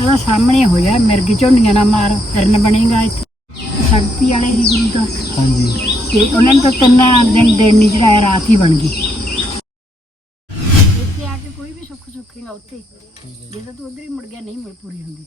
ਇਹਦਾ ਸਾਹਮਣੇ ਹੋਇਆ ਮਿਰਗ ਝੋਨੀਆਂ ਨਾ ਮਾਰ ਫਿਰਨ ਬਣੇਗਾ ਇੱਥੇ। ਸ਼ਕਤੀ ਵਾਲੇ ਹੀ ਗੁਰੂ ਦਾ ਹਾਂਜੀ। ਤੇ ਉਹਨਾਂ ਨੇ ਤਾਂ ਤਿੰਨ ਦਿਨ ਦਿਨ ਨਹੀਂ ਚੜਾਇਆ ਰਾਤ ਹੀ ਬਣ ਗਈ। ਇੱਥੇ ਆ ਕੇ ਕੋਈ ਵੀ ਸੁੱਖ ਸੁੱਖੇਗਾ ਉੱਥੇ। ਜੇ ਤਾਂ ਤੂੰ ਉਧਰ ਹੀ ਮੁੜ ਗਿਆ ਨਹੀਂ ਮੁੜ ਪੂਰੀ ਹੁੰਦੀ।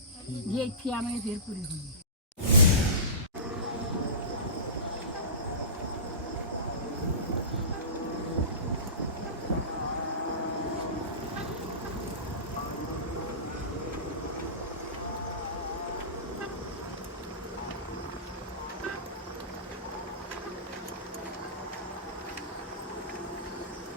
ਜੇ ਇੱਥੇ ਆਵੇਂ ਫਿਰ ਪੂਰੀ ਹੁੰਦੀ।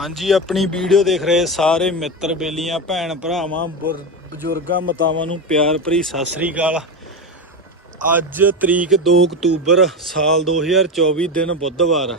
ਹਾਂਜੀ, ਆਪਣੀ ਵੀਡੀਓ ਦੇਖ ਰਹੇ ਸਾਰੇ ਮਿੱਤਰ, ਬੇਲੀਆਂ, ਭੈਣ ਭਰਾਵਾਂ, ਬੁਰ- ਬਜ਼ੁਰਗਾਂ, ਮਤਾਵਾਂ ਨੂੰ ਪਿਆਰ ਭਰੀ ਸਤਿ ਸ੍ਰੀ ਅਕਾਲ। ਅੱਜ ਤਰੀਕ 2 ਅਕਤੂਬਰ ਸਾਲ 2024 ਦਿਨ ਬੁੱਧਵਾਰ।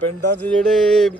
ਪਿੰਡਾਂ 'ਚ ਜਿਹੜੇ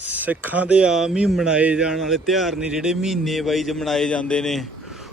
ਸਿੱਖਾਂ ਦੇ ਆਮ ਹੀ ਮਨਾਏ ਜਾਣ ਵਾਲੇ ਤਿਉਹਾਰ ਨੇ, ਜਿਹੜੇ ਮਹੀਨੇ ਵਾਈਜ਼ ਮਨਾਏ ਜਾਂਦੇ ਨੇ,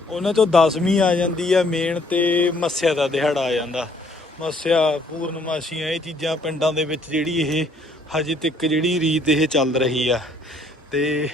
ਉਹਨਾਂ ਚੋਂ 10ਵੀਂ ਆ ਜਾਂਦੀ ਆ, ਮੇਨ ਤੇ ਮੱਸਿਆ ਦਾ ਦਿਹਾੜਾ ਆ ਜਾਂਦਾ। ਮੱਸਿਆ ਪੂਰਨਮਾਸ਼ੀਆਂ ਇਹ ਚੀਜ਼ਾਂ ਪਿੰਡਾਂ ਦੇ ਵਿੱਚ ਜਿਹੜੀ ਇਹ ਹਜੇ ਤੱਕ ਜਿਹੜੀ ਰੀਤ ਇਹ ਚੱਲ ਰਹੀ ਆ। ਤੇ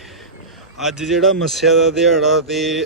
ਅੱਜ ਜਿਹੜਾ ਮੱਸਿਆ ਦਾ ਦਿਹਾੜਾ ਤੇ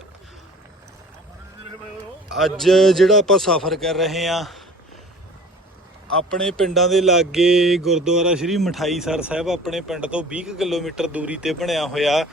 ਅੱਜ ਜਿਹੜਾ ਆਪਾਂ ਸਫ਼ਰ ਕਰ ਰਹੇ ਆ, ਆਪਣੇ ਪਿੰਡਾਂ ਦੇ ਲਾਗੇ ਗੁਰਦੁਆਰਾ ਸ਼੍ਰੀ ਮਠਾਈ ਸਰ ਸਾਹਿਬ ਆਪਣੇ ਪਿੰਡ ਤੋਂ 20 ਕੁ ਕਿਲੋਮੀਟਰ ਦੂਰੀ ਤੇ ਬਣਿਆ ਹੋਇਆ।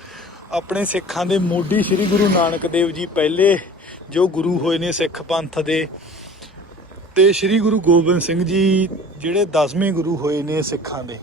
ਆਪਣੇ ਸਿੱਖਾਂ ਦੇ ਮੋਢੀ ਸ਼੍ਰੀ ਗੁਰੂ ਨਾਨਕ ਦੇਵ ਜੀ ਪਹਿਲੇ ਜੋ ਗੁਰੂ ਹੋਏ ਨੇ ਸਿੱਖ ਪੰਥ ਦੇ ਤੇ ਸ਼੍ਰੀ ਗੁਰੂ ਗੋਬਿੰਦ ਸਿੰਘ ਜੀ ਜਿਹੜੇ 10ਵੇਂ ਗੁਰੂ ਹੋਏ ਨੇ ਸਿੱਖਾਂ ਦੇ,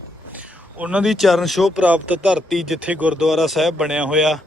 ਉਹਨਾਂ ਦੀ ਚਰਨ ਛੋਹ ਪ੍ਰਾਪਤ ਧਰਤੀ ਜਿੱਥੇ ਗੁਰਦੁਆਰਾ ਸਾਹਿਬ ਬਣਿਆ ਹੋਇਆ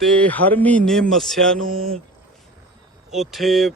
ਤੇ ਹਰ ਮਹੀਨੇ ਮੱਸਿਆ ਨੂੰ ਉੱਥੇ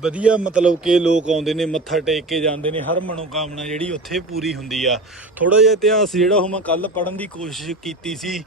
ਵਧੀਆ ਮਤਲਬ ਕਿ ਲੋਕ ਆਉਂਦੇ ਨੇ, ਮੱਥਾ ਟੇਕ ਕੇ ਜਾਂਦੇ ਨੇ, ਹਰ ਮਨੋਕਾਮਨਾ ਜਿਹੜੀ ਉੱਥੇ ਪੂਰੀ ਹੁੰਦੀ ਆ। ਥੋੜਾ ਜਿਹਾ ਇਤਿਹਾਸ ਜਿਹੜਾ ਉਹ ਮੈਂ ਕੱਲ ਪੜਨ ਦੀ ਕੋਸ਼ਿਸ਼ ਕੀਤੀ ਸੀ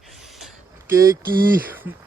ਕਿ ਕੀ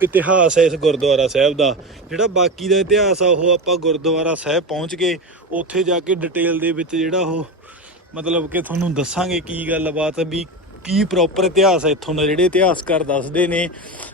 ਇਤਿਹਾਸ ਹੈ ਇਸ ਗੁਰਦੁਆਰਾ ਸਾਹਿਬ ਦਾ? ਜਿਹੜਾ ਬਾਕੀ ਦਾ ਇਤਿਹਾਸ ਆ, ਉਹ ਆਪਾਂ ਗੁਰਦੁਆਰਾ ਸਾਹਿਬ ਪਹੁੰਚ ਕੇ ਉੱਥੇ ਜਾ ਕੇ ਡਿਟੇਲ ਦੇ ਵਿੱਚ ਜਿਹੜਾ ਉਹ ਮਤਲਬ ਕਿ ਤੁਹਾਨੂੰ ਦੱਸਾਂਗੇ ਕੀ ਗੱਲਬਾਤ ਵੀ ਕੀ ਪ੍ਰੋਪਰ ਇਤਿਹਾਸ ਹੈ ਇੱਥੋਂ ਦਾ, ਜਿਹੜੇ ਇਤਿਹਾਸਕਾਰ ਦੱਸਦੇ ਨੇ।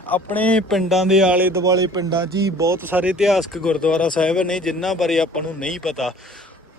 ਆਪਣੇ ਪਿੰਡਾਂ ਦੇ ਆਲੇ ਦੁਆਲੇ ਪਿੰਡਾਂ 'ਚ ਹੀ ਬਹੁਤ ਸਾਰੇ ਇਤਿਹਾਸਕ ਗੁਰਦੁਆਰਾ ਸਾਹਿਬ ਨੇ, ਜਿਨ੍ਹਾਂ ਬਾਰੇ ਆਪਾਂ ਨੂੰ ਨਹੀਂ ਪਤਾ।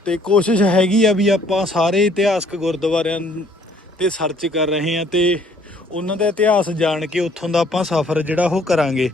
ਤੇ ਕੋਸ਼ਿਸ਼ ਹੈਗੀ ਆ ਵੀ ਆਪਾਂ ਸਾਰੇ ਇਤਿਹਾਸਕ ਗੁਰਦੁਆਰਿਆਂ ਤੇ ਸਰਚ ਕਰ ਰਹੇ ਹਾਂ ਤੇ ਉਹਨਾਂ ਦਾ ਇਤਿਹਾਸ ਜਾਣ ਕੇ ਉੱਥੋਂ ਦਾ ਆਪਾਂ ਸਫ਼ਰ ਜਿਹੜਾ ਉਹ ਕਰਾਂਗੇ।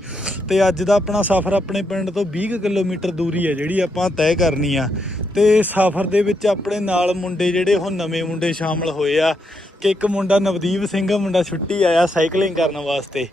ਤੇ ਅੱਜ ਦਾ ਆਪਣਾ ਸਫ਼ਰ ਆਪਣੇ ਪਿੰਡ ਤੋਂ 20 ਕੁ ਕਿਲੋਮੀਟਰ ਦੂਰੀ ਹੈ ਜਿਹੜੀ ਆਪਾਂ ਤੈਅ ਕਰਨੀ ਆ। ਤੇ ਸਫ਼ਰ ਦੇ ਵਿੱਚ ਆਪਣੇ ਨਾਲ ਮੁੰਡੇ ਜਿਹੜੇ, ਉਹ ਨਵੇਂ ਮੁੰਡੇ ਸ਼ਾਮਲ ਹੋਏ ਆ। ਕਿ ਇੱਕ ਮੁੰਡਾ ਨਵਦੀਪ ਸਿੰਘ, ਮੁੰਡਾ ਛੁੱਟੀ ਆਇਆ ਸਾਈਕਲਿੰਗ ਕਰਨ ਵਾਸਤੇ।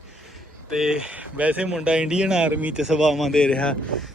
ਤੇ ਵੈਸੇ ਮੁੰਡਾ ਇੰਡੀਅਨ ਆਰਮੀ ਤੇ ਸਭਾਵਾਂ ਦੇ ਰਿਹਾ।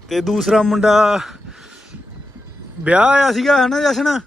ਤੇ ਦੂਸਰਾ ਮੁੰਡਾ ਵਿਆਹ ਆਇਆ ਸੀਗਾ, ਹਨਾ ਜਸ਼ਨ?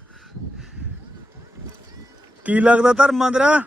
ਕੀ ਲੱਗਦਾ ਧਰਮਾਂ ਤੇਰਾ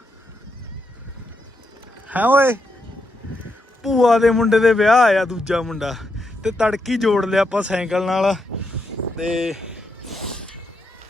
ਹੈ ਓਏ? ਭੂਆ ਦੇ ਮੁੰਡੇ ਦੇ ਵਿਆਹ ਆਇਆ ਦੂਜਾ ਮੁੰਡਾ ਤੇ ਤੜਕੀ ਜੋੜ ਲਿਆ ਆਪਾਂ ਸਾਈਕਲ ਨਾਲ ਤੇ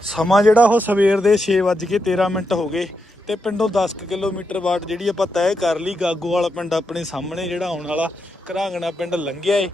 ਸਮਾਂ ਜਿਹੜਾ ਉਹ ਸਵੇਰ ਦੇ 6:13 ਮਿੰਟ ਹੋ ਗਏ ਤੇ ਪਿੰਡੋਂ 10 ਕੁ ਕਿਲੋਮੀਟਰ ਬਾਅਦ ਜਿਹੜੀ ਆਪਾਂ ਤੈਅ ਕਰ ਲਈ, ਗਾਗੋ ਵਾਲਾ ਪਿੰਡ ਆਪਣੇ ਸਾਹਮਣੇ ਜਿਹੜਾ ਆਉਣ ਵਾਲਾ, ਘਰਾਂਗਣਾ ਪਿੰਡ ਲੰਘਿਆ ਏ।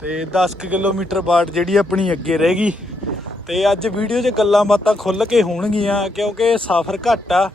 ਤੇ 10 ਕੁ ਕਿਲੋਮੀਟਰ ਬਾਅਦ ਜਿਹੜੀ ਆਪਣੀ ਅੱਗੇ ਰਹਿ ਗਈ। ਤੇ ਅੱਜ ਵੀਡੀਓ 'ਚ ਗੱਲਾਂ ਬਾਤਾਂ ਖੁੱਲ ਕੇ ਹੋਣਗੀਆਂ ਕਿਉਂਕਿ ਸਫ਼ਰ ਘੱਟ ਆ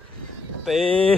ਤੇ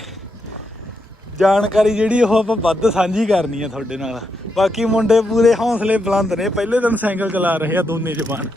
ਜਾਣਕਾਰੀ ਜਿਹੜੀ ਉਹ ਆਪਾਂ ਵੱਧ ਸਾਂਝੀ ਕਰਨੀ ਆ ਤੁਹਾਡੇ ਨਾਲ। ਬਾਕੀ ਮੁੰਡੇ ਪੂਰੇ ਹੌਸਲੇ ਬੁਲੰਦ ਨੇ, ਪਹਿਲੇ ਦਿਨ ਸਾਈਕਲ ਚਲਾ ਰਹੇ ਆ ਦੋਨੇ ਜਵਾਨ।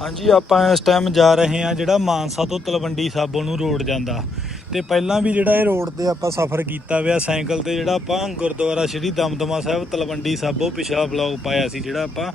ਹਾਂਜੀ, ਆਪਾਂ ਇਸ ਟਾਈਮ ਜਾ ਰਹੇ ਹਾਂ ਜਿਹੜਾ ਮਾਨਸਾ ਤੋਂ ਤਲਵੰਡੀ ਸਾਬੋ ਨੂੰ ਰੋਡ ਜਾਂਦਾ। ਤੇ ਪਹਿਲਾਂ ਵੀ ਜਿਹੜਾ ਇਹ ਰੋਡ ਤੇ ਆਪਾਂ ਸਫ਼ਰ ਕੀਤਾ ਵਿਆ ਸਾਈਕਲ ਤੇ ਜਿਹੜਾ ਆਪਾਂ ਗੁਰਦੁਆਰਾ ਸ਼੍ਰੀ ਦਮਦਮਾ ਸਾਹਿਬ ਤਲਵੰਡੀ ਸਾਬੋ ਪਿਛਲਾ ਵਲੌਗ ਪਾਇਆ ਸੀ, ਜਿਹੜਾ ਆਪਾਂ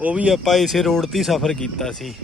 ਉਹ ਵੀ ਆਪਾਂ ਇਸੇ ਰੋਡ ਤੇ ਹੀ ਸਫ਼ਰ ਕੀਤਾ ਸੀ।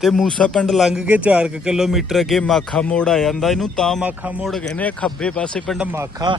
ਤੇ ਮੂਸਾ ਪਿੰਡ ਲੰਘ ਕੇ 4 ਕਿਲੋਮੀਟਰ ਅੱਗੇ ਮਾਖਾ ਮੋੜ ਆ ਜਾਂਦਾ। ਇਹਨੂੰ ਤਾਂ ਮਾਖਾ ਮੋੜ ਕਹਿੰਦੇ ਆ, ਖੱਬੇ ਪਾਸੇ ਪਿੰਡ ਮਾਖਾ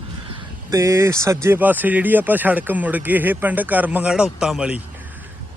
ਤੇ ਸੱਜੇ ਪਾਸੇ ਜਿਹੜੀ ਆਪਾਂ ਸੜਕ ਮੁੜ ਗਏ, ਇਹ ਪਿੰਡ ਕਰਮਗੜ੍ਹ ਉੱਤਾਂ ਵਾਲੀ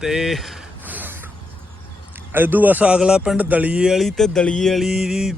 ਤੇ ਇਦੋਂ ਬਸ ਅਗਲਾ ਪਿੰਡ ਦਲੀਏ ਵਾਲੀ ਤੇ ਦਲੀਏ ਵਾਲੀ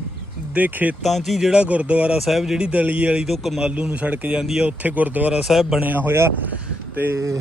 ਦੇ ਖੇਤਾਂ 'ਚ ਹੀ ਜਿਹੜਾ ਗੁਰਦੁਆਰਾ ਸਾਹਿਬ, ਜਿਹੜੀ ਦਲੀਏ ਵਾਲੀ ਤੋਂ ਕਮਾਲੂ ਨੂੰ ਸੜਕ ਜਾਂਦੀ ਆ, ਉੱਥੇ ਗੁਰਦੁਆਰਾ ਸਾਹਿਬ ਬਣਿਆ ਹੋਇਆ। ਤੇ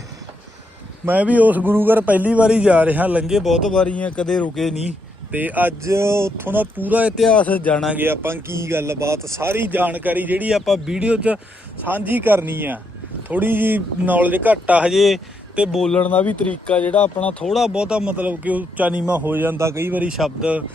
ਮੈਂ ਵੀ ਉਸ ਗੁਰੂ ਘਰ ਪਹਿਲੀ ਵਾਰੀ ਜਾ ਰਿਹਾ, ਲੰਘੇ ਬਹੁਤ ਵਾਰੀ ਵਾਰੀਆਂ ਕਦੇ ਰੁਕੇ ਨਹੀਂ। ਤੇ ਅੱਜ ਉੱਥੋਂ ਦਾ ਪੂਰਾ ਇਤਿਹਾਸ ਜਾਣਾਂਗੇ ਆਪਾਂ ਕੀ ਗੱਲਬਾਤ, ਸਾਰੀ ਜਾਣਕਾਰੀ ਜਿਹੜੀ ਆਪਾਂ ਵੀਡੀਓ 'ਚ ਸਾਂਝੀ ਕਰਨੀ ਆ। ਥੋੜੀ ਜੀ ਨੌਲੇਜ ਘੱਟ ਆ ਹਜੇ ਤੇ ਬੋਲਣ ਦਾ ਵੀ ਤਰੀਕਾ ਜਿਹੜਾ ਆਪਣਾ ਥੋੜਾ ਬਹੁਤਾ ਮਤਲਬ ਕਿ ਉੱਚਾ ਨੀਵਾਂ ਹੋ ਜਾਂਦਾ, ਕਈ ਵਾਰੀ ਸ਼ਬਦ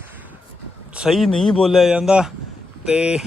ਸਹੀ ਨਹੀਂ ਬੋਲਿਆ ਜਾਂਦਾ ਤੇ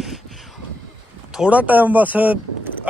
ਥੋੜਾ ਟਾਈਮ ਬਸ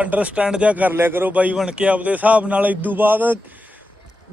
ਅੰਡਰਸਟੈਂਡ ਜਾ ਕਰ ਲਿਆ ਕਰੋ ਬਾਈ ਬਣ ਕੇ ਆਪਦੇ ਹਿਸਾਬ ਨਾਲ ਇਦੋਂ ਬਾਅਦ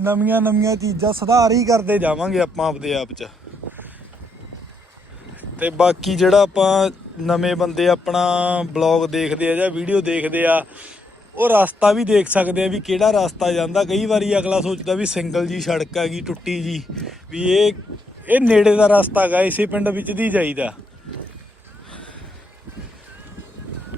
ਨਵੀਆਂ ਨਵੀਆਂ ਚੀਜ਼ਾਂ ਸੁਧਾਰ ਹੀ ਕਰਦੇ ਜਾਵਾਂਗੇ ਆਪਾਂ ਆਪਦੇ ਆਪ ਚ। ਤੇ ਬਾਕੀ ਜਿਹੜਾ ਆਪਾਂ ਨਵੇਂ ਬੰਦੇ ਆਪਣਾ ਬਲੌਗ ਦੇਖਦੇ ਆ ਜਾਂ ਵੀਡੀਓ ਦੇਖਦੇ ਆ, ਉਹ ਰਸਤਾ ਵੀ ਦੇਖ ਸਕਦੇ ਆ ਵੀ ਕਿਹੜਾ ਰਸਤਾ ਜਾਂਦਾ। ਕਈ ਵਾਰੀ ਅਗਲਾ ਸੋਚਦਾ ਵੀ ਸਿੰਗਲ ਜੀ ਸੜਕ ਹੈਗੀ ਟੁੱਟੀ ਜੀ, ਵੀ ਇਹ ਇਹ ਨੇੜੇ ਦਾ ਰਸਤਾ ਹੈਗਾ ਇਸੇ ਪਿੰਡ ਵਿੱਚ ਦੀ ਜਾਈਦਾ।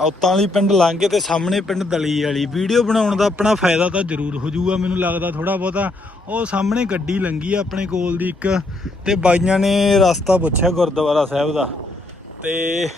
ਔਤਾਂ ਵਾਲੀ ਪਿੰਡ ਲੰਘ ਕੇ ਤੇ ਸਾਹਮਣੇ ਪਿੰਡ ਦਲੀ ਵਾਲੀ। ਵੀਡੀਓ ਬਣਾਉਣ ਦਾ ਆਪਣਾ ਫਾਇਦਾ ਤਾਂ ਜ਼ਰੂਰ ਹੋ ਜਾਊਗਾ, ਮੈਨੂੰ ਲੱਗਦਾ ਥੋੜਾ ਬਹੁਤਾ। ਉਹ ਸਾਹਮਣੇ ਗੱਡੀ ਲੰਗੀ ਆ ਆਪਣੇ ਕੋਲ ਦੀ ਇੱਕ, ਤੇ ਬਾਈਆਂ ਨੇ ਰਸਤਾ ਪੁੱਛਿਆ ਗੁਰਦੁਆਰਾ ਸਾਹਿਬ ਦਾ। ਤੇ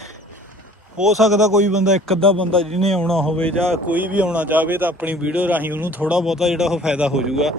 ਹੋ ਸਕਦਾ ਕੋਈ ਬੰਦਾ, ਇੱਕ ਅੱਧਾ ਬੰਦਾ ਜਿਹਨੇ ਆਉਣਾ ਹੋਵੇ ਜਾਂ ਕੋਈ ਵੀ ਆਉਣਾ ਚਾਹਵੇ ਤਾਂ ਆਪਣੀ ਵੀਡੀਓ ਰਾਹੀਂ ਉਹਨੂੰ ਥੋੜਾ ਬਹੁਤਾ ਜਿਹੜਾ ਉਹ ਫਾਇਦਾ ਹੋ ਜਾਊਗਾ।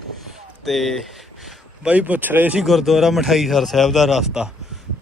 ਤੇ ਬਾਈ ਪੁੱਛ ਰਹੇ ਸੀ ਗੁਰਦੁਆਰਾ ਮਠਾਈ ਸਰ ਸਾਹਿਬ ਦਾ ਰਸਤਾ।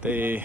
ਤੇ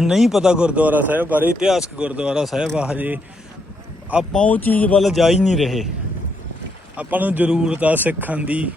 ਨਹੀਂ ਪਤਾ ਗੁਰਦੁਆਰਾ ਸਾਹਿਬ ਬਾਰੇ, ਇਤਿਹਾਸਕ ਗੁਰਦੁਆਰਾ ਸਾਹਿਬ ਆ ਹਜੇ। ਆਪਾਂ ਉਹ ਚੀਜ਼ ਵੱਲ ਜਾ ਹੀ ਨਹੀਂ ਰਹੇ। ਆਪਾਂ ਨੂੰ ਜ਼ਰੂਰਤ ਆ ਸਿੱਖਣ ਦੀ,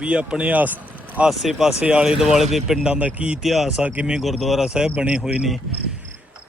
ਵੀ ਆਪਣੇ ਆਸ ਆਸੇ-ਪਾਸੇ ਆਲੇ ਦੁਆਲੇ ਦੇ ਪਿੰਡਾਂ ਦਾ ਕੀ ਇਤਿਹਾਸ ਆ, ਕਿਵੇਂ ਗੁਰਦੁਆਰਾ ਸਾਹਿਬ ਬਣੇ ਹੋਏ ਨੇ।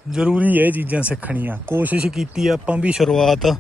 ਜ਼ਰੂਰੀ ਹੈ ਇਹ ਚੀਜ਼ਾਂ ਸਿੱਖਣੀਆਂ। ਕੋਸ਼ਿਸ਼ ਕੀਤੀ ਆਪਾਂ ਵੀ ਸ਼ੁਰੂਆਤ।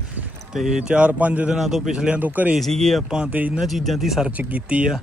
ਤੇ 4-5 ਦਿਨਾਂ ਤੋਂ ਪਿਛਲਿਆਂ ਤੋਂ ਘਰੇ ਸੀਗੇ ਆਪਾਂ ਤੇ ਇਹਨਾਂ ਚੀਜ਼ਾਂ ਦੀ ਸਰਚ ਕੀਤੀ ਆ।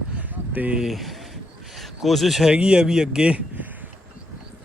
ਤੇ ਕੋਸ਼ਿਸ਼ ਹੈਗੀ ਆ ਵੀ ਅੱਗੇ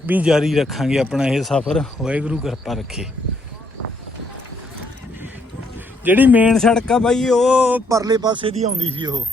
ਵੀ ਜਾਰੀ ਰੱਖਾਂਗੇ ਆਪਣਾ ਇਹ ਸਫ਼ਰ। ਵਾਹਿਗੁਰੂ ਕਿਰਪਾ ਰੱਖੇ। ਜਿਹੜੀ ਮੇਨ ਸੜਕ ਆ ਬਾਈ, ਉਹ ਪਰਲੇ ਪਾਸੇ ਦੀ ਆਉਂਦੀ ਸੀ ਉਹ।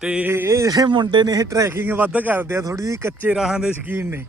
ਤੇ ਇਹ ਮੁੰਡੇ ਨੇ ਇਹ ਟਰੈਕਿੰਗ ਵੱਧ ਕਰਦੇ ਆ ਥੋੜੀ ਜਿਹੀ ਕੱਚੇ ਰਾਹਾਂ ਦੇ ਸ਼ਕੀਨ ਨੇ।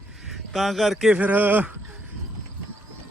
ਤਾਂ ਕਰਕੇ ਫਿਰ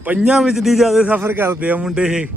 ਪੰਜਾਂ ਵਿੱਚ ਦੀ ਜ਼ਿਆਦਾ ਸਫ਼ਰ ਕਰਦੇ ਆ ਮੁੰਡੇ ਇਹ।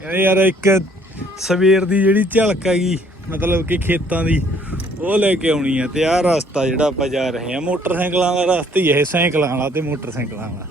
ਕਹਿੰਦੇ ਯਾਰ ਇੱਕ ਸਵੇਰ ਦੀ ਜਿਹੜੀ ਝਲਕ ਹੈਗੀ, ਮਤਲਬ ਕਿ ਖੇਤਾਂ ਦੀ ਉਹ ਲੈ ਕੇ ਆਉਣੀ ਆ ਤੇ ਆਹ ਰਸਤਾ ਜਿਹੜਾ ਆਪਾਂ ਜਾ ਰਹੇ ਆ, ਮੋਟਰਸਾਈਕਲਾਂ ਦਾ ਰਸਤਾ ਹੀ ਹੈ ਸਾਈਕਲਾਂ ਵਾਲਾ ਤੇ ਮੋਟਰਸਾਈਕਲਾਂ ਵਾਲਾ।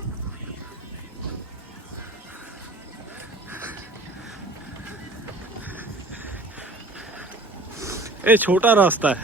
ਇਹ ਛੋਟਾ ਰਸਤਾ ਹੈ।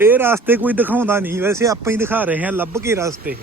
ਇਹ ਰਸਤੇ ਕੋਈ ਦਿਖਾਉਂਦਾ ਨਹੀਂ, ਵੈਸੇ ਆਪਾਂ ਹੀ ਦਿਖਾ ਰਹੇ ਹਾਂ ਲੱਭ ਕੇ ਰਸਤੇ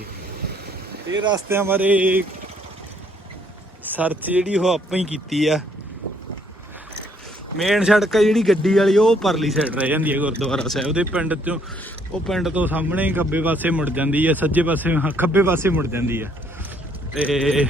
ਇਹ ਰਸਤਿਆਂ ਬਾਰੇ ਸਰਚ ਜਿਹੜੀ ਉਹ ਆਪਾਂ ਹੀ ਕੀਤੀ ਆ। ਮੇਨ ਸੜਕ ਹੈ ਜਿਹੜੀ ਗੱਡੀ ਵਾਲੀ ਉਹ ਪਰਲੀ ਸਾਈਡ ਰਹਿ ਜਾਂਦੀ ਹੈ ਗੁਰਦੁਆਰਾ ਸਾਹਿਬ ਦੇ ਪਿੰਡ ਤੋਂ ਉਹ ਪਿੰਡ ਤੋਂ ਸਾਹਮਣੇ ਹੀ ਖੱਬੇ ਪਾਸੇ ਮੁੜ ਜਾਂਦੀ ਹੈ ਸੱਜੇ ਪਾਸੇ ਹਾਂ, ਖੱਬੇ ਪਾਸੇ ਮੁੜ ਜਾਂਦੀ ਹੈ। ਤੇ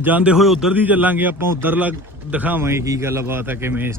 ਜਾਂਦੇ ਹੋਏ ਉਧਰ ਦੀ ਚੱਲਾਂਗੇ ਆਪਾਂ ਉਧਰ ਲੱਗ ਦਿਖਾਵਾਂਗੇ ਕੀ ਗੱਲਬਾਤ ਹੈ ਕਿਵੇਂ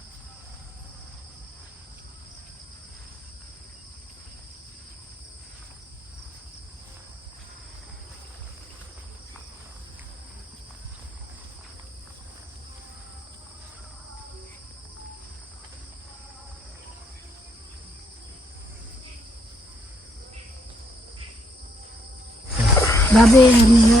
ਬਾਬੇ ਮੇਰਾ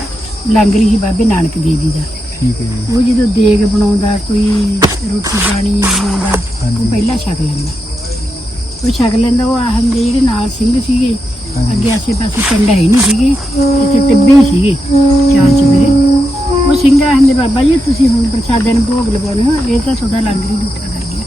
ਲੰਗਰੀ ਸੀ ਬਾਬੇ ਨਾਨਕ ਦੇਵ ਜੀ ਦਾ। ਠੀਕ ਹੈ ਜੀ। ਉਹ ਜਦੋਂ ਦੇਗ ਬਣਾਉਂਦਾ ਕੋਈ ਰੋਟੀ ਪਾਣੀ ਬਣਾਉਂਦਾ। ਉਹ ਪਹਿਲਾਂ ਛਕ ਲੈਂਦਾ। ਉਹ ਛਕ ਲੈਂਦਾ ਉਹ ਆਹਨ ਦੇ ਜਿਹੜੇ ਨਾਲ ਸਿੰਘ ਸੀਗੇ। ਅੱਗੇ ਆਸੇ ਪਾਸੇ ਪਿੰਡ ਹੈ ਨਹੀਂ ਸੀਗੇ ਇੱਥੇ ਟਿੱਬੇ ਹੀ ਸੀਗੇ ਚਾਰ ਚਵੇਰੇ ਉਹ ਸਿੰਘ ਆਹਨ ਦੇ ਬਾਬਾ ਜੀ ਤੁਸੀਂ ਹੁਣ ਪ੍ਰਸ਼ਾਦੇ ਨੂੰ ਭੋਗ ਲਗਾਉਣੇ ਹੋ ਇਹ ਤਾਂ ਤੁਹਾਡਾ ਲੰਗਰੀ ਦੁੱਖਾ ਕਰ ਗਿਆ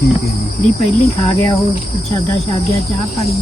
ਠੀਕ ਹੈ ਜੀ। ਪਹਿਲਾਂ ਹੀ ਖਾ ਗਿਆ ਉਹ ਪ੍ਰਸ਼ਾਦਾ ਛਕ ਗਿਆ ਚਾਹ ਪਾਣੀ।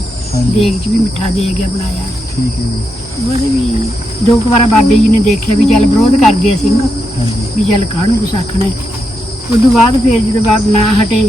ਦੇਗ 'ਚ ਵੀ ਮਿੱਠਾ ਦੇ ਗਿਆ ਬਣਾਇਆ। ਠੀਕ ਹੈ ਜੀ। ਉਹਦੇ ਵੀ ਦੋ ਕੁ ਵਾਰ ਬਾਬੇ ਜੀ ਨੇ ਦੇਖਿਆ ਵੀ ਚੱਲ ਵਿਰੋਧ ਕਰਦੇ ਆ ਸਿੰਘ ਹਾਂਜੀ। ਵੀ ਚੱਲ ਕਾਹਨੂੰ ਕੁਛ ਆਖਣਾ ਹੈ। ਉਦੋਂ ਬਾਅਦ ਫਿਰ ਜਦੋਂ ਬਾਬ ਨਾ ਹਟੇ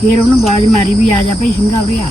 ਫਿਰ ਉਹਨੂੰ ਬਾਜ਼ ਮਾਰੀ ਵੀ ਆ ਜਾ ਭਈ ਸਿੰਘਾ ਉਰੇ ਆ।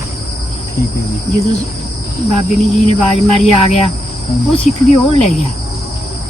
ਠੀਕ ਹੈ ਜੀ। ਜਦੋਂ ਬਾਬੇ ਨੇ ਜੀ ਨੇ ਬਾਜ਼ ਮਾਰੀ ਆ ਗਿਆ ਹਾਂਜੀ। ਉਹ ਸਿੱਖ ਦੀ ਲੈ ਗਿਆ।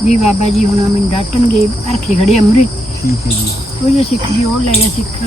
ਵੀ ਬਾਬਾ ਜੀ ਹੁਣ ਮੈਨੂੰ ਡਾਟਣਗੇ ਅਰਖੇ ਖੜੇ ਅਮਰੇ ਠੀਕ ਹੈ ਜੀ। ਉਹ ਜੋ ਸਿੱਖ ਦੀ ਉਹ ਲੈ ਗਿਆ ਸਿੱਖ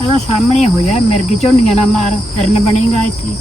ਉਹਦਾ ਸਾਹਮਣੇ ਹੋਇਆ ਮਿਰਗ ਝੋਨੀਆਂ ਨਾ ਮਾਰ ਫਿਰਨ ਬਣੇਗਾ ਇੱਥੇ।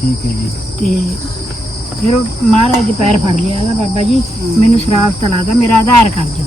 ਠੀਕ ਹੈ ਜੀ। ਤੇ ਫਿਰ ਉਹ ਮਹਾਰਾਜ ਦੇ ਪੈਰ ਫੜ ਲਿਆ ਉਹਦਾ ਬਾਬਾ ਜੀ ਮੈਨੂੰ ਸ਼ਰਾਫ ਤਲਾਦਾ ਮੇਰਾ ਆਧਾਰ ਕਰ ਦਿਓ।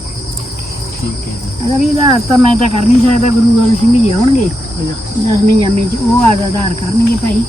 ਠੀਕ ਹੈ ਜੀ। ਅਗਰ ਵੀ ਆਧਾਰ ਤਾਂ ਮੈਂ ਤਾਂ ਕਰ ਨਹੀਂ ਸਕਦਾ ਗੁਰੂ ਗੋਬਿੰਦ ਸਿੰਘ ਜੀ ਆਉਣਗੇ। ਦਸਵੀਂ ਜੰਮੇ ਚ ਉਹ ਆਦਾ ਆਧਾਰ ਕਰਨਗੇ ਭਾਈ।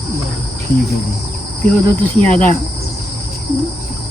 ਠੀਕ ਹੈ ਜੀ। ਤੇ ਉਦੋਂ ਤੁਸੀਂ ਆਦਾ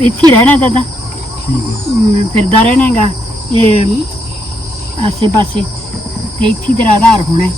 ਇੱਥੇ ਰਹਿਣਾ ਤਾਂ ਤਾਂ। ਠੀਕ ਹੈ। ਫਿਰਦਾ ਰਹਿਣਾਗਾ ਇਹ ਆਸੇ ਪਾਸੇ ਤੇ ਇੱਥੇ ਤੇਰਾ ਆਧਾਰ ਹੋਣਾ।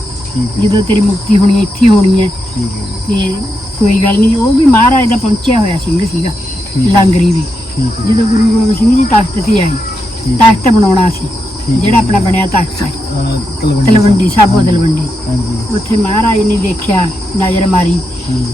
ਜਦੋਂ ਤੇਰੀ ਮੁਕਤੀ ਹੋਣੀ ਹੈ, ਇੱਥੇ ਹੋਣੀ ਹੈ। ਠੀਕ ਹੈ ਜੀ। ਤੇ ਕੋਈ ਗੱਲ ਨਹੀਂ ਉਹ ਵੀ ਮਹਾਰਾਜ ਦਾ ਪਹੁੰਚਿਆ ਹੋਇਆ ਸਿੰਘ ਸੀਗਾ ਲਾਂਗਰੀ ਵੀ। ਠੀਕ ਹੈ। ਜਦੋਂ ਗੁਰੂ ਗੋਬਿੰਦ ਸਿੰਘ ਜੀ ਤਖਤ ਤੇ ਆਏ ਤਖਤ ਬਣਾਉਣਾ ਸੀ। ਜਿਹੜਾ ਆਪਣਾ ਬਣਿਆ ਤਖਤ ਹੈ ਤਲਵੰਡੀ ਸਾਬੋ। ਤਲਵੰਡੀ। ਉੱਥੇ ਮਹਾਰਾਜ ਨੇ ਦੇਖਿਆ ਨਜ਼ਰ ਮਾਰੀ।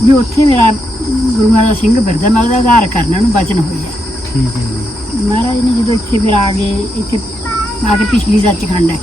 ਵੀ ਉੱਥੇ ਮੇਰਾ ਗੁਰੂਆਂ ਦਾ ਸਿੰਘ ਫਿਰਦਾ ਮੈਂ ਉਹਦਾ ਆਧਾਰ ਕਰਨਾ ਉਹਨੂੰ ਬਚਨ ਹੋਇਆ। ਠੀਕ ਹੈ ਮਹਾਰਾਜ ਨੇ ਜਦੋਂ ਇੱਥੇ ਫਿਰ ਆ ਗਏ ਇੱਥੇ ਆ ਕੇ ਪਿਛਲੀ ਸੱਚਖੰਡ ਹੈ।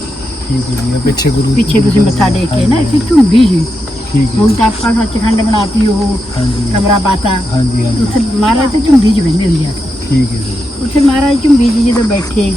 ਠੀਕ ਹੈ ਜੀ ਪਿੱਛੇ ਗੁਰੂ ਪਿੱਛੇ ਤੁਸੀਂ ਮੱਥਾ ਟੇਕ ਕੇ ਨਾ ਇੱਥੇ ਝੁੰਬੀ ਸੀ। ਠੀਕ ਹੈ ਹੁਣ ਤਾਂ ਆਪਾਂ ਸੱਚਖੰਡ ਬਣਾਤੀ ਉਹ ਹਾਂਜੀ। ਕਮਰਾ ਪਾਤਾ ਹਾਂਜੀ ਹਾਂਜੀ। ਉੱਥੇ ਮਹਾਰਾਜ ਤੇ ਝੁੰਬੀ 'ਚ ਬਹਿੰਦੇ ਹੁੰਦੇ ਆ। ਠੀਕ ਹੈ ਜੀ। ਉੱਥੇ ਮਹਾਰਾਜ ਝੁੰਬੀ 'ਚ ਜਦੋਂ ਬੈਠੇ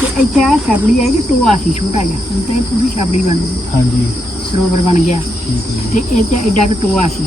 ਤੇ ਇੱਥੇ ਆ ਛਬੜੀ ਹੈ ਕਿ ਟੋਆ ਸੀ ਛੋਟਾ ਜਿਹਾ। ਹੁਣ ਤਾਂ ਇਹ ਪੂਰੀ ਛਬੜੀ ਬਣ ਗਈ। ਹਾਂਜੀ। ਸਰੋਵਰ ਬਣ ਗਿਆ। ਠੀਕ ਹੈ ਜੀ। ਤੇ ਇਹ ਤੇ ਐਡਾ ਕੁ ਟੋਆ ਸੀ।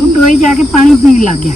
ਉਹ ਟੋਏ ਜਾ ਕੇ ਪਾਣੀ ਪੀਣ ਲੱਗ ਗਿਆ।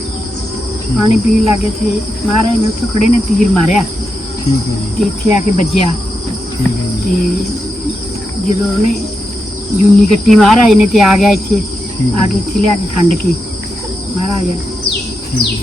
ਪਾਣੀ ਪੀਣ ਲੱਗੇ ਤੇ ਮਹਾਰਾਜ ਨੇ ਉੱਥੇ ਖੜੇ ਨੇ ਤੀਰ ਮਾਰਿਆ। ਠੀਕ ਹੈ ਜੀ। ਤੇ ਇੱਥੇ ਆ ਕੇ ਵੱਜਿਆ। ਠੀਕ ਹੈ ਜੀ। ਤੇ ਜਦੋਂ ਉਹਨੇ ਜੁੰਨੀ ਕੱਟੀ ਮਹਾਰਾਜ ਨੇ ਤੇ ਆ ਗਿਆ ਇੱਥੇ। ਆ ਕੇ ਇੱਥੇ ਲਿਆ ਕੇ ਖੰਡ ਕੇ। ਮਹਾਰਾਜ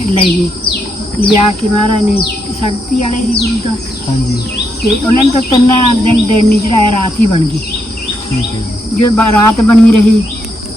ਲੈ ਗਏ। ਲਿਆ ਕੇ ਮਹਾਰਾਜ ਨੇ ਸ਼ਕਤੀ ਵਾਲੇ ਹੀ ਗੁਰੂ ਦਾ ਹਾਂਜੀ। ਤੇ ਉਹਨਾਂ ਨੇ ਤਾਂ ਤਿੰਨ ਦਿਨ ਦਿਨ ਨਹੀਂ ਚੜਾਇਆ ਰਾਤ ਹੀ ਬਣ ਗਈ। ਠੀਕ ਹੈ ਜੀ। ਜੋ ਬਾ- ਰਾਤ ਬਣੀ ਰਹੀ।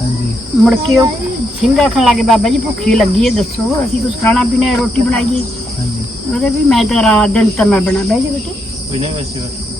ਹਾਂਜੀ। ਮੁੜ ਕੇ ਉਹ ਸਿੰਘ ਆਖਣ ਲੱਗੇ ਬਾਬਾ ਜੀ ਭੁੱਖੀ ਲੱਗੀ ਹੈ ਦੱਸੋ ਅਸੀਂ ਕੁਝ ਖਾਣਾ ਪੀਣਾ ਰੋਟੀ ਬਣਾਈਏ ਹਾਂਜੀ। ਉਹਦੇ ਵੀ ਮੈਂ ਤਾਂ ਰਾਤ ਦਿਨ ਤਾਂ ਮੈਂ ਬਣਾ ਬਹਿ ਜਾ ਬੇਟੇ।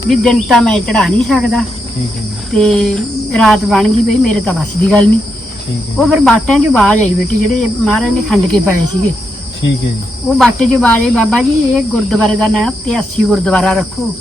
ਵੀ ਦਿਨ ਤਾਂ ਮੈਂ ਚੜਾ ਨਹੀਂ ਸਕਦਾ। ਠੀਕ ਹੈ ਜੀ। ਤੇ ਰਾਤ ਬਣ ਗਈ ਬਈ ਮੇਰੇ ਤਾਂ ਬਸ ਦੀ ਗੱਲ ਨਹੀਂ ਠੀਕ ਹੈ ਉਹ ਫਿਰ ਬਾਟਿਆਂ 'ਚ ਆਵਾਜ਼ ਆਈ ਬੇਟੀ ਜਿਹੜੇ ਮਹਾਰਾਜ ਨੇ ਖੰਡ ਕੇ ਪਾਏ ਸੀਗੇ। ਠੀਕ ਹੈ ਜੀ। ਉਹ ਬਾਟੇ 'ਚ ਆਈ ਬਾਬਾ ਜੀ ਇਹ ਗੁਰਦੁਆਰੇ ਦਾ ਨਾਂ ਤੇ 80 ਗੁਰਦੁਆਰਾ ਰੱਖੋ।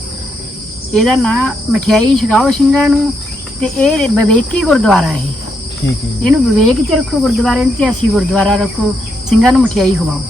ਇਹਦਾ ਨਾਂ ਮਠਿਆਈ ਛਕਾਓ ਸਿੰਘਾਂ ਨੂੰ ਤੇ ਇਹ ਵਿਵੇਕੀ ਗੁਰਦੁਆਰਾ ਇਹ। ਠੀਕ ਹੈ ਇਹਨੂੰ ਵਿਵੇਕ 'ਚ ਰੱਖੋ ਗੁਰਦੁਆਰੇ ਨੂੰ ਤੇ 80 ਗੁਰਦੁਆਰਾ ਰੱਖੋ ਸਿੰਘਾਂ ਨੂੰ ਮਠਿਆਈ ਖਵਾਓ।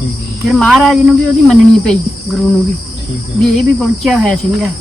ਠੀਕ ਹੈ ਫਿਰ ਮਹਾਰਾਜ ਨੂੰ ਵੀ ਉਹਦੀ ਮੰਨਣੀ ਪਈ ਗੁਰੂ ਨੂੰ ਵੀ। ਠੀਕ ਹੈ। ਵੀ ਇਹ ਵੀ ਪਹੁੰਚਿਆ ਹੋਇਆ ਸਿੰਘ। ਹੈ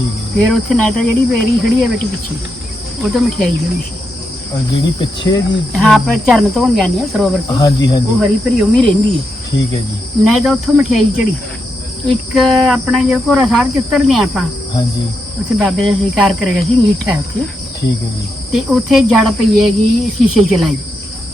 ਠੀਕ ਹੈ। ਫਿਰ ਉੱਥੇ ਨਾ ਤਾਂ ਜਿਹੜੀ ਬੇਰੀ ਖੜੀ ਹੈ ਬੇਟੀ ਪਿੱਛੇ ਉਹ ਤੋਂ ਮਠਿਆਈ ਜਾਂਦੀ ਸੀ। ਔਰ ਜਿਹੜੀ ਪਿੱਛੇ ਹੈ ਜੀ ਹਾਂ ਆਪਾਂ ਚਰਨ ਧੋਣ ਜਾਂਦੇ ਆ ਸਰੋਵਰ ਤੇ। ਹਾਂਜੀ ਉਹ ਹਾਂਜੀ ਹਰੀ ਭਰੀ ਉਮੀ ਰਹਿੰਦੀ ਹੈ। ਠੀਕ ਹੈ ਜੀ। ਨਾ ਤਾਂ ਉੱਥੋਂ ਮਠਿਆਈ ਚੜੀ। ਇੱਕ ਆਪਣਾ ਜਿਹੜਾ ਘੋੜਾ ਸਾਹਿਬ ਚ ਉਤਰਦੇ ਆ ਆਪਾਂ ਹਾਂਜੀ। ਉੱਥੇ ਬਾਬੇ ਦਾ ਸਵੀਕਾਰ ਕਰੇਗਾ ਸੀ ਹੈ ਉੱਥੇ। ਠੀਕ ਹੈ ਜੀ। ਤੇ ਉੱਥੇ ਜੜ ਪਈ ਹੈਗੀ ਸ਼ੀਸ਼ੇ ਚ ਲਾਈ।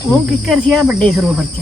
ਉਹ ਕਿੱਕਰ ਸੀ ਆ ਵੱਡੇ ਸਰੋਵਰ ਚ।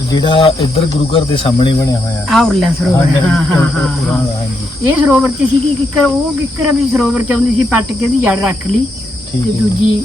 ਜਿਹੜਾ ਇੱਧਰ ਗੁਰੂ ਘਰ ਦੇ ਸਾਹਮਣੇ ਬਣਿਆ ਹੋਇਆ। ਆ ਉਰਲਾ ਸਰੋਵਰ ਹੈ, ਹਾਂ ਹਾਂ ਹਾਂਜੀ ਇਹ ਸਰੋਵਰ ਚ ਸੀ ਕਿ ਕਿੱਕਰ ਉਹ ਕਿੱਕਰ ਵੀ ਸਰੋਵਰ ਚ ਆਉਂਦੀ ਸੀ ਪੱਟ ਕੇ ਉਹਦੀ ਜੜ ਰੱਖ ਲਈ ਠੀਕ ਤੇ ਹੈ ਜੀ, ਦੂਜੀ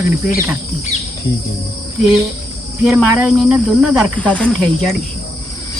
ਅਗਨ ਪੇੜ ਕਰਤੀ। ਠੀਕ ਹੈ ਜੀ। ਤੇ ਫਿਰ ਮਹਾਰਾਜ ਨੇ ਇਹਨਾਂ ਦੋਨਾਂ ਦਰਖਤਾਂ ਤੇ ਮਠਿਆਈ ਝਾੜੀ ਸੀ।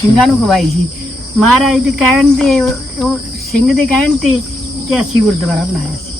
ਸਿੰਘਾਂ ਨੂੰ ਖਵਾਈ ਸੀ। ਮਹਾਰਾਜ ਦੇ ਕਹਿਣ ਤੇ ਉਹ ਸਿੰਘ ਦੇ ਕਹਿਣ ਤੇ ਤੇ ਅਸੀਂ ਗੁਰਦੁਆਰਾ ਬਣਾਇਆ ਸੀ।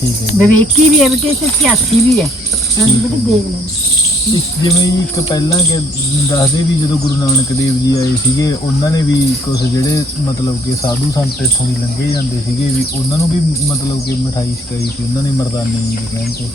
ਠੀਕ ਹੈ ਜੀ। ਵਿਵੇਕੀ ਵੀ ਹੈ ਬੇਟੇ ਤੇ 86 ਵੀ ਹੈ। ਹਾਂ ਬੇਟੇ ਦੇਖ ਲੈ ਇਸ ਜਿਵੇਂ ਜੀ ਇੱਕ ਪਹਿਲਾਂ ਕਿ ਦੱਸਦੇ ਵੀ ਜਦੋਂ ਗੁਰੂ ਨਾਨਕ ਦੇਵ ਜੀ ਆਏ ਸੀਗੇ ਉਹਨਾਂ ਨੇ ਵੀ ਕੁਝ ਜਿਹੜੇ ਮਤਲਬ ਕਿ ਸਾਧੂ ਸੰਤ ਇੱਥੋਂ ਦੀ ਲੰਘੇ ਜਾਂਦੇ ਸੀਗੇ ਵੀ ਉਹਨਾਂ ਨੂੰ ਵੀ ਮਤਲਬ ਕਿ ਮਠਾਈ ਛਕਾਈ ਸੀ ਉਹਨਾਂ ਨੇ ਮਰਦਾਨੇ ਜੀ ਦੇ ਕਹਿਣ ਤੇ।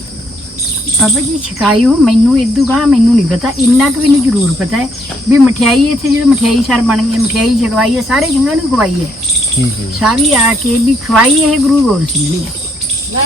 ਬਾਬਾ ਜੀ ਛਕਾਈ ਹੋ ਮੈਨੂੰ ਇਦੋਂ ਗਾ ਮੈਨੂੰ ਨਹੀਂ ਪਤਾ ਇੰਨਾ ਕੁ ਮੈਨੂੰ ਜ਼ਰੂਰ ਪਤਾ ਹੈ ਵੀ ਮਠਿਆਈ ਇੱਥੇ ਜਦੋਂ ਮਠਿਆਈ ਸਰ ਬਣ ਗਈ ਮਠਿਆਈ ਛਕਵਾਈ ਹੈ ਸਾਰੇ ਸਿੰਘਾਂ ਨੂੰ ਖਵਾਈ ਹੈ। ਠੀਕ ਹੈ ਸਾਰੀ ਆ ਕੇ ਵੀ ਖਵਾਈ ਇਹ ਗੁਰੂ ਗੋਬਿੰਦ ਸਿੰਘ ਨੇ।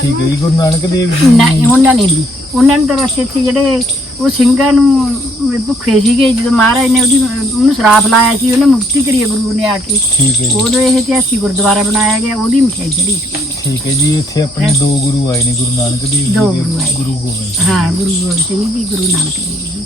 ਠੀਕ ਹੈ ਜੀ ਗੁਰੂ ਨਾਨਕ ਦੇਵ ਜੀ ਨਾ ਉਹਨਾਂ ਨੇ ਵੀ ਉਹਨਾਂ ਨੇ ਤਾਂ ਬਸ ਇੱਥੇ ਜਿਹੜੇ ਉਹ ਸਿੰਘਾਂ ਨੂੰ ਭੁੱਖੇ ਸੀਗੇ ਜਦੋਂ ਮਹਾਰਾਜ ਨੇ ਉਹਦੀ ਉਹਨੂੰ ਸ਼ਰਾਪ ਲਾਇਆ ਸੀ ਉਹਨੇ ਮੁਕਤੀ ਕਰੀ ਹੈ ਗੁਰੂ ਨੇ ਆ ਕੇ। ਠੀਕ ਹੈ ਜੀ। ਉਦੋਂ ਇਹ ਇਤਿਹਾਸੀ ਗੁਰਦੁਆਰਾ ਬਣਾਇਆ ਗਿਆ ਉਹਦੀ ਮਠਿਆਈ ਚੜੀ ਸੀ। ਠੀਕ ਹੈ ਜੀ ਇੱਥੇ ਆਪਣੇ ਦੋ ਗੁਰੂ ਆਏ ਨੇ ਗੁਰੂ ਨਾਨਕ ਦੇਵ ਜੀ ਦੋ ਤੇ ਗੁਰੂ ਆਏ। ਗੁਰੂ ਗੋਬਿੰਦ ਸਿੰਘ ਹਾਂ ਗੁਰੂ ਗੋਬਿੰਦ ਸਿੰਘ ਜੀ ਗੁਰੂ ਨਾਨਕ ਦੇਵ ਜੀ।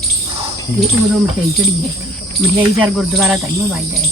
ਠੀਕ ਤੇ ਉਦੋਂ ਮਠਿਆਈ ਚੜੀ ਹੈ। ਮਠਿਆਈ ਸਰ ਗੁਰਦੁਆਰਾ ਤਾਈਓ ਵੱਜਦਾ ਹੈ।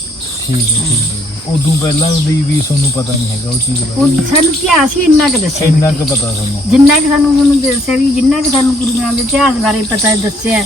ਠੀਕ ਹੈ ਠੀਕ ਹੈ। ਉਦੋਂ ਪਹਿਲਾਂ ਦੀ ਵੀ ਤੁਹਾਨੂੰ ਪਤਾ ਨਹੀਂ ਹੈਗਾ ਉਹ ਚੀਜ਼ ਉਹ ਬਾਰੇ ਸਾਨੂੰ ਇਤਿਹਾਸ ਹੀ ਇੰਨਾ ਕੁ ਦੱਸਿਆ ਇੰਨਾ ਕੁ ਪਤਾ ਤੁਹਾਨੂੰ। ਜਿੰਨਾ ਕਿ ਸਾਨੂੰ ਉਹਨੂੰ ਦੱਸਿਆ ਵੀ ਜਿੰਨਾ ਕਿ ਸਾਨੂੰ ਗੁਰੂਆਂ ਦੇ ਇਤਿਹਾਸ ਬਾਰੇ ਪਤਾ ਹੈ ਦੱਸਿਆ।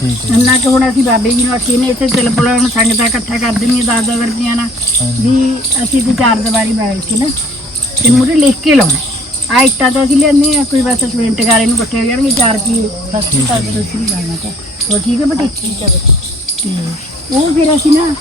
ਠੀਕ ਹੈ। ਉਹਨਾਂ ਕਿ ਹੁਣ ਅਸੀਂ ਬਾਬੇ ਜੀ ਨੂੰ ਆਖੀ ਨੇ ਇੱਥੇ ਤਿਲਪੁਲਾ ਨੂੰ ਸੰਗਤਾਂ ਇਕੱਠਾ ਕਰ ਦੇਣੀਆਂ ਦਸ ਦਸ ਰੁਪਈਆਂ ਨਾਲ। ਵੀ ਅਸੀਂ ਤੇ ਚਾਰ ਦੀਵਾਰੀ ਬਾਲ ਕੇ ਨਾ ਤੇ ਮੂਰੇ ਲਿਖ ਕੇ ਲਾਉਣਾ। ਆ ਇੱਟਾਂ ਤਾਂ ਅਸੀਂ ਲੈਂਦੇ ਆ ਕੋਈ ਬਸ ਸਿਮੈਂਟ ਗਾਰੇ ਨੂੰ ਇਕੱਠੇ ਹੋ ਜਾਣਗੇ ਚਾਰ ਰੁਪਏ। ਬਸ ਸਾਡੇ ਤੋਂ ਸ਼ੁਰੂ ਕਰਨਾ ਤਾਂ। ਉਹ ਠੀਕ ਹੈ ਬੇਟੇ? ਠੀਕ ਹੈ ਉਹ ਫਿਰ ਅਸੀਂ ਨਾ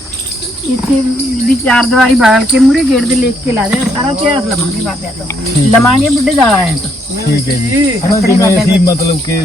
ਇੱਥੇ ਵੀ ਚਾਰ ਦੀਵਾਰੀ ਬਾਲ ਕੇ ਮੂਰੇ ਗੇਟ ਦੇ ਲਿਖ ਕੇ ਲਾ ਦੇ ਸਾਰਾ ਇਤਿਹਾਸ ਲਵਾਂਗੇ ਬਾਬਿਆਂ ਤੋਂ। ਲਵਾਂਗੇ ਬੁੱਢੇ ਦਾ ਆਇਆ ਤੋਂ। ਠੀਕ ਹੈ ਜੀ। ਹਨਾ ਜਿਵੇਂ ਅਸੀਂ ਮਤਲਬ ਕਿ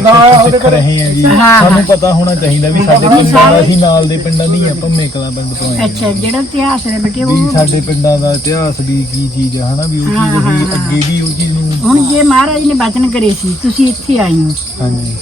ਸਿੱਖ ਰਹੇ ਹਾਂ ਜੀ। ਸਾਨੂੰ ਪਤਾ ਹੋਣਾ ਚਾਹੀਦਾ ਵੀ ਸਾਡੇ ਪਿੰਡਾਂ ਅਸੀਂ ਨਾਲ ਦੇ ਪਿੰਡਾਂ ਨਹੀਂ ਆਪਾਂ ਮੇਕਲਾ ਪਿੰਡ ਤੋਂ ਆਏ ਅੱਛਾ ਜਿਹੜਾ ਇਤਿਹਾਸ ਹੈ ਬੇਟੇ ਉਹ ਸਾਡੇ ਪਿੰਡਾਂ ਦਾ ਇਤਿਹਾਸ ਵੀ ਕੀ ਚੀਜ਼ ਹੈ ਹਨਾ ਵੀ ਉਹ ਚੀਜ਼ ਅਸੀਂ। ਅੱਗੇ ਵੀ ਉਹ ਚੀਜ਼ ਨੂੰ ਹੁਣ ਜੇ ਮਹਾਰਾਜ ਨੇ ਬਚਨ ਕਰੇ ਸੀ ਤੁਸੀਂ ਇੱਥੇ ਆਏ ਹੋ। ਹਾਂਜੀ।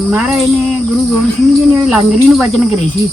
ਮਹਾਰਾਜ ਨੇ ਗੁਰੂ ਗੋਬਿੰਦ ਸਿੰਘ ਜੀ ਨੇ ਲਾਂਗਰੀ ਨੂੰ ਬਚਨ ਕਰੇ ਸੀ।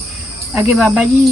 ਅਗੇ ਬਾਬਾ ਜੀ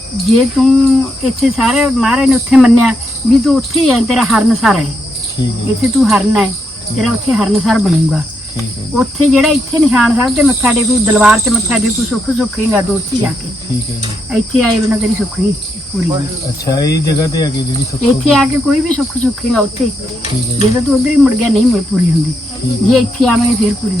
ਜੇ ਤੂੰ ਇੱਥੇ ਸਾਰੇ ਮਹਾਰਾਜ ਨੇ ਉੱਥੇ ਮੰਨਿਆ ਵੀ ਤੂੰ ਉੱਥੇ ਹੀ ਹੈ ਤੇਰਾ ਹਰਨਸਾਰ ਹੈ। ਠੀਕ ਹੈ। ਇੱਥੇ ਤੂੰ ਹਰਨ ਹੈ ਤੇਰਾ ਉੱਥੇ ਹਰਨਸਾਰ ਬਣੂਗਾ। ਠੀਕ ਹੈ। ਉੱਥੇ ਜਿਹੜਾ ਇੱਥੇ ਨਿਸ਼ਾਨ ਸਾਹਿਬ ਤੇ ਮੱਥਾ ਟੇਕੂ ਦਲਵਾਰ ਤੇ ਮੱਥਾ ਟੇਕੂ ਸੁੱਖ ਸੁੱਖੇਗਾ ਦੋਸਤੀ ਜਾ ਕੇ। ਠੀਕ ਹੈ। ਜੀ ਇੱਥੇ ਆਏ ਬਿਨਾਂ ਤੇਰੀ ਸੁੱਖ ਨਹੀਂ ਪੂਰੀ ਹੋਣੀ। ਅੱਛਾ ਇਹ ਜਗ੍ਹਾ ਤੇ ਆ ਕੇ ਜਿਹੜੀ ਸੁੱਖ ਇੱਥੇ ਆ ਕੇ ਕੋਈ ਵੀ ਸੁੱਖ ਸੁੱਖੇਗਾ ਉੱਥੇ। ਠੀਕ ਹੈ। ਜੀ, ਜਦੋਂ ਤੂੰ ਉਧਰ ਹੀ ਮੁੜ ਗਿਆ ਨਹੀਂ ਮੁੜ ਪੂਰੀ ਹੁੰਦੀ। ਜੇ ਇੱਥੇ ਆਵੇਂ ਫਿਰ ਪੂਰੀ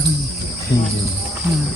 ਹੋਣੀ ਠੀਕ ਹੈ। ਜੀ, ਹਾਂ।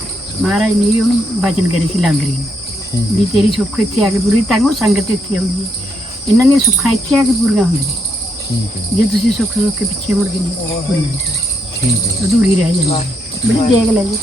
ਮਹਾਰਾਜ ਨੇ ਵੀ ਉਹਨੂੰ ਬਚਨ ਕਰੇ ਸੀ ਲਾਂਗਰੀ ਨੂੰ। ਵੀ ਤੇਰੀ ਸੁੱਖ ਇੱਥੇ ਆ ਕੇ ਪੂਰੀ ਤਾਂ ਉਹ ਸੰਗਤ ਇੱਥੇ ਆਉਂਦੀ ਹੈ ਇਹਨਾਂ ਦੀਆਂ ਸੁੱਖਾਂ ਇੱਥੇ ਆ ਕੇ ਪੂਰੀਆਂ ਹੁੰਦੀਆਂ ਠੀਕ ਹੈ ਜੇ ਤੁਸੀਂ ਸੁੱਖ ਸੁੱਖ ਕੇ ਪਿੱਛੇ ਮੁੜ ਗਏ ਨਹੀਂ ਪੂਰੀਆਂ ਠੀਕ ਹੈ ਅਧੂਰੀ ਰਹਿ ਜਾਂਦੀ ਹੈ। ਬੜੀ ਦੇਖ ਲੈ ਜੀ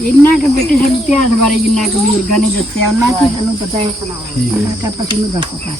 ਇੰਨਾ ਕਿ ਬੇਟੇ ਸਾਨੂੰ ਇਤਿਹਾਸ ਬਾਰੇ ਜਿੰਨਾ ਕਿ ਬਜ਼ੁਰਗਾਂ ਨੇ ਦੱਸਿਆ ਉਹਨਾਂ ਕੀ ਸਾਨੂੰ ਪਤਾ ਹੈ ਉਹਨਾਂ ਕਿ ਆਪਾਂ ਤੁਹਾਨੂੰ ਦੱਸਤਾ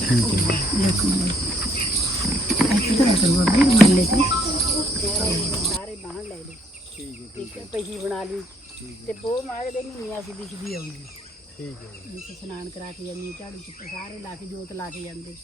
ਠੀਕ ਹੈ ਦੇਖੋ ਐਸੇ ਤਰ੍ਹਾਂ ਕਰੋ ਅੱਗੇ ਮੰਨ ਲੈ ਤੇ ਠੀਕ ਹੈ ਪਹੀ ਬਣਾ ਲਈ ਤੇ ਬੋ ਮਾਗਦੇ ਮਹੀਨਿਆਂ ਸਿੱਧੀ ਸਿੱਧੀ ਆਉਂਦੀ। ਠੀਕ ਹੈ। ਜਿਸ ਇਸ਼ਨਾਨ ਕਰਾ ਕੇ ਜਾਂਦੀ ਝਾੜੂ ਚੁੱਪ ਸਾਰੇ ਲਾ ਕੇ ਜੋਤ ਲਾ ਕੇ ਜਾਂਦੇ।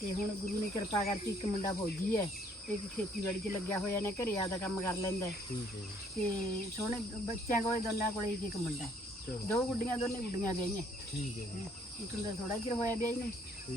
ਤੇ ਹੁਣ ਗੁਰੂ ਨੇ ਕਿਰਪਾ ਕਰਤੀ ਇੱਕ ਮੁੰਡਾ ਫੌਜੀ ਹੈ ਇੱਕ ਖੇਤੀਬਾੜੀ 'ਚ ਲੱਗਿਆ ਹੋਇਆ ਨੇ ਘਰੇ ਆਦਾ ਕੰਮ ਕਰ ਲੈਂਦਾ ਹੈ। ਠੀਕ ਹੈ। ਤੇ ਸੋਹਣੇ ਬੱਚਿਆਂ ਕੋਲੇ ਦੋਨਾਂ ਕੋਲੇ ਇੱਕ ਇੱਕ ਮੁੰਡਾ ਹੈ। ਦੋ ਗੁੱਡੀਆਂ ਦੋਨੇ ਗੁੱਡੀਆਂ ਵਿਆਹੀਆਂ। ਠੀਕ ਹੈ। ਇੱਕ ਦਾ ਥੋੜਾ ਚਿਰ ਹੋਇਆ ਵਿਆਹੀ ਨੂੰ।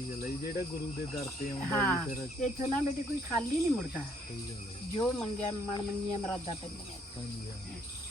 ਗੱਲ ਹੈ ਜੀ, ਜਿਹੜਾ ਗੁਰੂ ਦੇ ਦਰ ਤੇ ਆਉਂਦਾ ਹਾਂ ਜੀ ਫਿਰ। ਇੱਥੋਂ ਨਾ ਬੇਟੇ ਕੋਈ ਖਾਲੀ ਨਹੀਂ ਮੁੜਦਾ। ਗੱਲ ਹੈ ਜੋ। ਮੰਗਿਆ ਮਨ ਮੰਗੀਆਂ ਮਰਾਦਾ ਪੈਂਦੀਆਂ। ਹਾਂਜੀ ਹਾਂ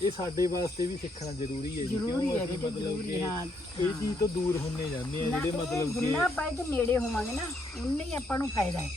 ਇਹ ਸਾਡੇ ਵਾਸਤੇ ਵੀ ਸਿੱਖਣਾ ਜ਼ਰੂਰੀ ਹੈ ਜੀ ਜ਼ਰੂਰੀ ਹੈ ਅਸੀਂ ਬੇਟੇ ਮਤਲਬ ਜ਼ਰੂਰੀ ਕਿ ਹਾਂ। ਇਹ ਚੀਜ਼ ਤੋਂ ਦੂਰ ਹੁੰਨੇ ਜਾਂਦੇ ਆ ਜਿਹੜੇ ਮਤਲਬ ਕਿ ਜਿੰਨਾ ਆਪਾਂ ਇਹ ਨੇੜੇ ਹੋਵਾਂਗੇ ਨਾ ਉਨਾ ਹੀ ਆਪਾਂ ਨੂੰ ਫਾਇਦਾ ਹੈ।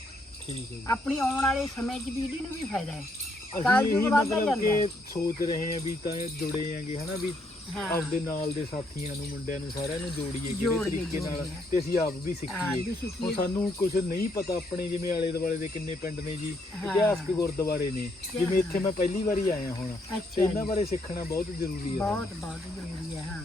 ਠੀਕ ਹੈ ਜੀ। ਆਪਣੀ ਆਉਣ ਵਾਲੇ ਸਮੇਂ 'ਚ ਪੀੜ੍ਹੀ ਨੂੰ ਵੀ ਫਾਇਦਾ ਹੈ। ਅਸੀਂ ਕਾਲ ਇਹੀ ਵੱਧਦਾ ਮਤਲਬ ਜਾਂਦਾ ਹੈ। ਕਿ ਸੋਚ ਰਹੇ ਹਾਂ ਵੀ ਤਾਂ ਜੁੜੇ ਆਂਗੇ ਹਨਾ ਵੀ ਹਾਂ ਆਪਦੇ ਨਾਲ ਦੇ ਸਾਥੀਆਂ ਨੂੰ ਮੁੰਡਿਆਂ ਨੂੰ ਸਾਰਿਆਂ ਨੂੰ ਜੋੜੀਏ ਕਿਹੜੇ ਜੋੜੀਏ, ਤਰੀਕੇ ਨਾਲ ਜੋੜੀਏ। ਤੇ ਅਸੀਂ ਆਪ ਵੀ ਆਪ ਸਿੱਖੀਏ ਵੀ ਸਿੱਖੀਏ। ਹੁਣ ਸਾਨੂੰ ਕੁਝ ਨਹੀਂ ਪਤਾ ਆਪਣੇ ਜਿਵੇਂ ਆਲੇ ਦੁਆਲੇ ਦੇ ਕਿੰਨੇ ਪਿੰਡ ਨੇ ਜੀ ਹਾਂ। ਇਤਿਹਾਸਕ ਗੁਰਦੁਆਰੇ ਨੇ। ਜਿਵੇਂ ਇੱਥੇ ਮੈਂ ਪਹਿਲੀ ਵਾਰੀ ਆਇਆ ਹੁਣ ਤੇ ਅੱਛਾ ਇਹਨਾਂ ਬਾਰੇ ਸਿੱਖਣਾ ਬਹੁਤ ਜ਼ਰੂਰੀ ਹੈ। ਬਹੁਤ ਬਹੁਤ ਜ਼ਰੂਰੀ ਹੈ ਹਾਂ।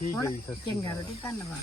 ਠੀਕ ਹੈ ਹੁਣ ਜੀ ਸਤਿ ਸ਼੍ਰੀ ਚੰਗਾ ਅਕਾਲ। ਬੇਟੇ ਧੰਨਵਾਦ।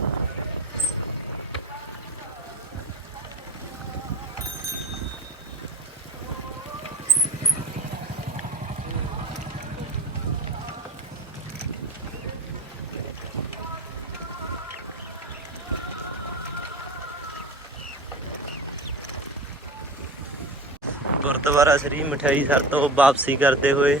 ਗੁਰਦੁਆਰਾ ਸ੍ਰੀ ਮਠਿਆਈ ਸਰ ਤੋਂ ਵਾਪਸੀ ਕਰਦੇ ਹੋਏ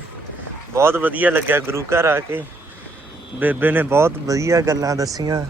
ਬਹੁਤ ਵਧੀਆ ਲੱਗਿਆ ਗੁਰੂ ਘਰ ਆ ਕੇ। ਬੇਬੇ ਨੇ ਬਹੁਤ ਵਧੀਆ ਗੱਲਾਂ ਦੱਸੀਆਂ।